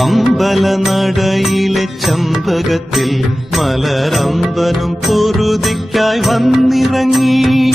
അമ്പലനടയിലെ ചമ്പകത്തിൽ മലരമ്പനും പൊറുതിക്കായി വന്നിറങ്ങി.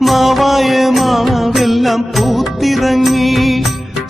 മാവായ മാവെല്ലാം പൂത്തിറങ്ങി.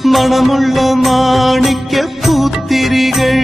മണമുള്ള മാണിക്ക പൂത്തിരികൾ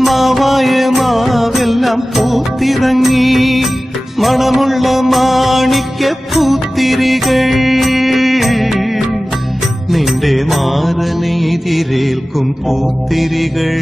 മാവായ മാവെല്ലാം പൂത്തിറങ്ങി. മണമുള്ള മാണിക്ക പൂത്തിരികൾ നിന്റെ മാറനെതിരേൽക്കും പൂത്തിരികൾ.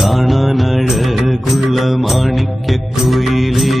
കാണാനഴകുള്ള മാണിക്യക്കുയിലേ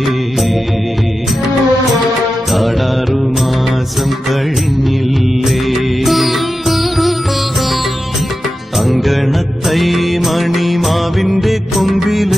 കടാറുമാസം കഴിഞ്ഞില്ലേ. അങ്കണത്തൈ മണിമാവിന്റെ കൊമ്പിൽ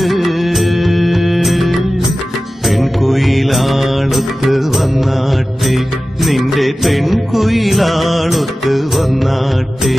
പെൺകുയിലാളൊത്ത് വന്നാട്ടെ. നിന്റെ പെൺകുയിലാളൊത്ത് വന്നാട്ടെ.